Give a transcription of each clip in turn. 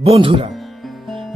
বন্ধুরা,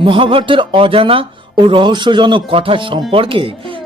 মহাভারতের অজানা ও রহস্যজনক কথা সম্পর্কে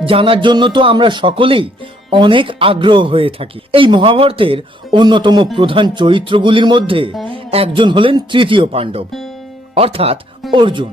জানার জন্য তো আমরা সকলেই অনেক আগ্রহ হয়ে থাকি। এই মহাভারতের অন্যতম প্রধান চরিত্রগুলির মধ্যে একজন হলেন তৃতীয় পাণ্ডব, অর্থাৎ অর্জুন।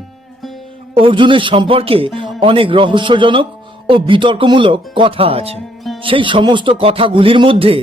অর্জুনের সম্পর্কে অনেক রহস্যজনক ও বিতর্কমূলক কথা আছে। সেই সমস্ত কথাগুলির মধ্যে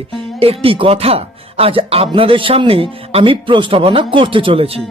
একটি কথা আজ আপনাদের সামনে আমি প্রস্তাবনা করতে চলেছি।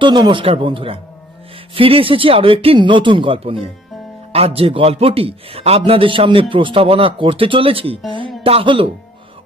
তো নমস্কার বন্ধুরা। ফিরে এসেছি আরও একটি নতুন গল্প নিয়ে। আজ যে গল্পটি আপনাদের সামনে প্রস্তাবনা করতে চলেছি, তা হলো,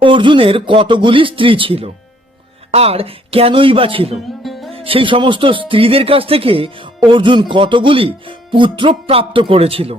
অর্জুনের কতগুলি স্ত্রী ছিল আর কেনই বা ছিল? সেই সমস্ত স্ত্রীদের কাছ থেকে অর্জুন কতগুলি পুত্র প্রাপ্ত করেছিল?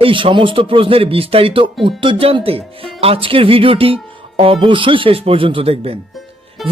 এই সমস্ত প্রশ্নের বিস্তারিত উত্তর জানতে আজকের ভিডিওটি অবশ্যই শেষ পর্যন্ত দেখবেন।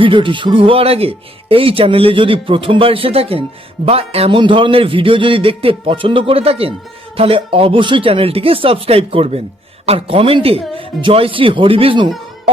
ভিডিওটি শুরু হওয়ার আগে এই চ্যানেলে যদি প্রথমবার এসে থাকেন বা এমন ধরনের ভিডিও যদি দেখতে পছন্দ করে থাকেন, তাহলে অবশ্যই চ্যানেলটিকে সাবস্ক্রাইব করবেন। আর কমেন্টে জয় শ্রী হরিবিষ্ণু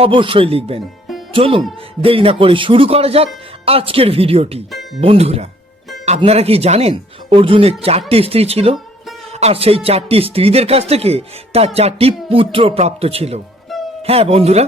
অবশ্যই লিখবেন। চলুন, দেরি না করে শুরু করা যাক আজকের ভিডিওটি। বন্ধুরা, আপনারা কি জানেন অর্জুনের চারটি স্ত্রী ছিল? আর সেই চারটি স্ত্রীদের কাছ থেকে তার চারটি পুত্র প্রাপ্ত ছিল। হ্যাঁ বন্ধুরা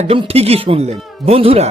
একদম ঠিকই শুনলেন। বন্ধুরা,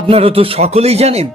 আপনারা তো সকলেই জানেন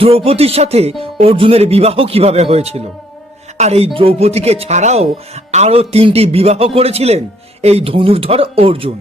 দ্রৌপদীর সাথে অর্জুনের বিবাহ কীভাবে হয়েছিল। আর এই দ্রৌপদীকে ছাড়াও আরও তিনটি বিবাহ করেছিলেন এই ধনুর্ধর অর্জুন।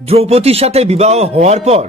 দ্রৌপদীর সাথে বিবাহ হওয়ার পর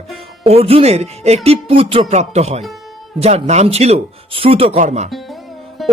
অর্জুনের একটি পুত্র প্রাপ্ত হয়, যার নাম ছিল শ্রুতকর্মা।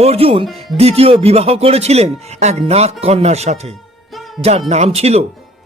অর্জুন দ্বিতীয় বিবাহ করেছিলেন এক নাগ কন্যার সাথে, যার নাম ছিল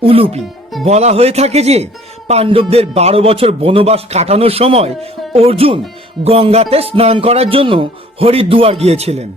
উলুপি। বলা হয়ে থাকে যে পাণ্ডবদের বারো বছর বনবাস কাটানোর সময় অর্জুন গঙ্গাতে স্নান করার জন্য হরিদ্বার গিয়েছিলেন।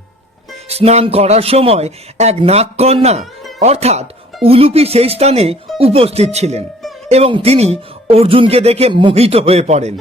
স্নান করার সময় এক নাগকন্যা, অর্থাৎ উলুপি সেই স্থানে উপস্থিত ছিলেন এবং তিনি অর্জুনকে দেখে মোহিত হয়ে পড়েন।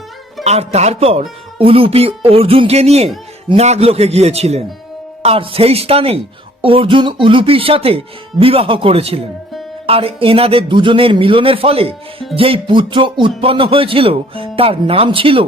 আর তারপর উলুপি অর্জুনকে নিয়ে নাগলোকে গিয়েছিলেন। আর সেই স্থানেই অর্জুন উলুপির সাথে বিবাহ করেছিলেন। আর এনাদের দুজনের মিলনের ফলে যেই পুত্র উৎপন্ন হয়েছিল, তার নাম ছিল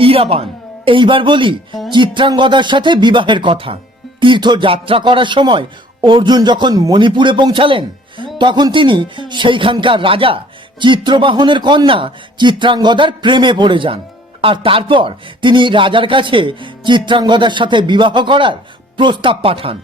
ইরাবান। এইবার বলি চিত্রাঙ্গদার সাথে বিবাহের কথা। তীর্থযাত্রা করার সময় অর্জুন যখন মণিপুরে পৌঁছালেন, তখন তিনি সেইখানকার রাজা, চিত্রবাহনের কন্যা চিত্রাঙ্গদার প্রেমে পড়ে যান। আর তারপর তিনি রাজার কাছে চিত্রাঙ্গদার সাথে বিবাহ করার প্রস্তাব পাঠান।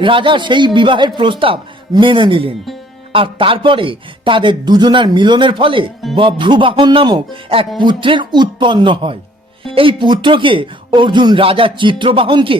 রাজা সেই বিবাহের প্রস্তাব মেনে নিলেন। আর তারপরে তাদের দুজনার মিলনের ফলে বভ্রুবাহন নামক এক পুত্রের উৎপন্ন হয়। এই পুত্রকে অর্জুন রাজা চিত্রবাহনকে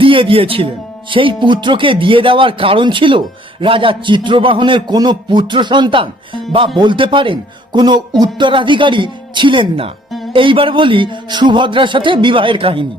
দিয়ে দিয়েছিলেন। সেই পুত্রকে দিয়ে দেওয়ার কারণ ছিল রাজা চিত্রবাহনের কোনো পুত্র সন্তান বা বলতে পারেন কোনো উত্তরাধিকারী ছিলেন না। এইবার বলি সুভদ্রার সাথে বিবাহের কাহিনী।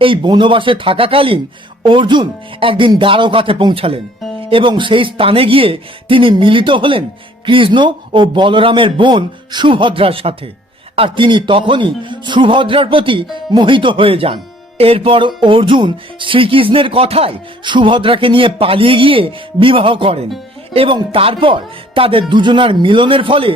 এই বনবাসে থাকাকালীন অর্জুন একদিন দ্বারকাতে পৌঁছালেন। এবং সেই স্থানে গিয়ে তিনি মিলিত হলেন কৃষ্ণ ও বলরামের বোন সুভদ্রার সাথে। আর তিনি তখনই সুভদ্রার প্রতি মোহিত হয়ে যান। এরপর অর্জুন শ্রীকৃষ্ণের কথায় সুভদ্রাকে নিয়ে পালিয়ে গিয়ে বিবাহ করেন এবং তারপর তাদের দুজনার মিলনের ফলে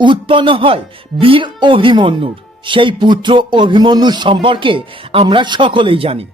উৎপন্ন হয় বীর অভিমন্যুর। সেই পুত্র অভিমন্যুর সম্পর্কে আমরা সকলেই জানি।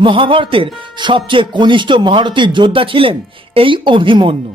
মহাভারতের সবচেয়ে কনিষ্ঠ মহারথীর যোদ্ধা ছিলেন এই অভিমন্যু।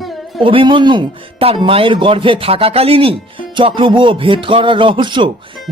অভিমন্যু তার মায়ের গর্ভে থাকাকালীনই চক্রবুহ ভেদ করার রহস্য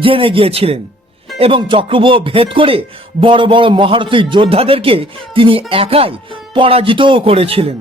জেনে গিয়েছিলেন এবং চক্রবুহ ভেদ করে বড় বড় মহারথীর যোদ্ধাদেরকে তিনি একাই পরাজিতও করেছিলেন।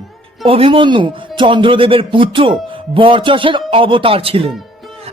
অভিমন্যু চন্দ্রদেবের পুত্র বরচসের অবতার ছিলেন,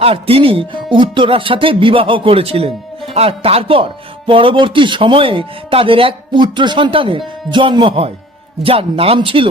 আর তিনি উত্তরার সাথে বিবাহ করেছিলেন। আর তারপর পরবর্তী সময়ে তাদের এক পুত্র সন্তানের জন্ম হয়, যার নাম ছিল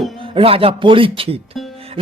রাজা পরীক্ষিত।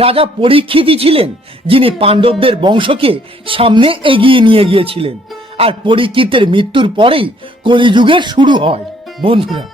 রাজা পরীক্ষিতই ছিলেন, যিনি পাণ্ডবদের বংশকে সামনে এগিয়ে নিয়ে গিয়েছিলেন। আর পরীক্ষিতের মৃত্যুর পরেই কলিযুগের শুরু হয়। বন্ধুরা,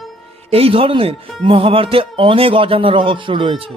এই ধরনের মহাভারতে অনেক অজানা রহস্য রয়েছে,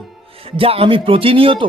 যা আমি প্রতিনিয়ত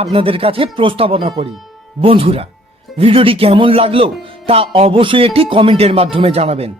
আপনাদের কাছে প্রস্তাবনা করি। বন্ধুরা, ভিডিওটি কেমন লাগল তা অবশ্যই একটি কমেন্টের মাধ্যমে জানাবেন।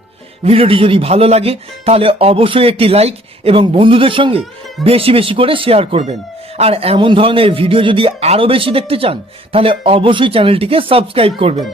ভিডিওটি যদি ভালো লাগে, তাহলে অবশ্যই একটি লাইক এবং বন্ধুদের সঙ্গে বেশি বেশি করে শেয়ার করবেন। আর এমন ধরনের ভিডিও যদি আরও বেশি দেখতে চান, তাহলে অবশ্যই চ্যানেলটিকে সাবস্ক্রাইব করবেন।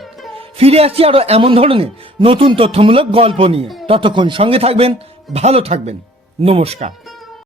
ফিরে আসছি আরও এমন ধরনের নতুন তথ্যমূলক গল্প নিয়ে। ততক্ষণ সঙ্গে থাকবেন, ভালো থাকবেন। নমস্কার।